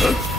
No.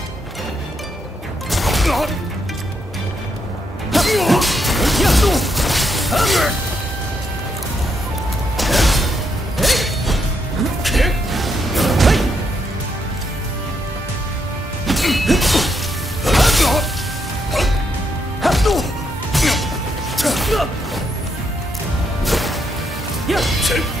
Yeah.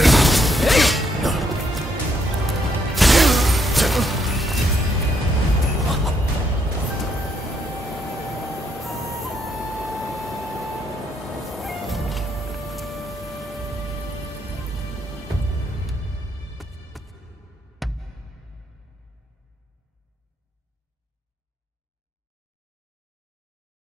Hey!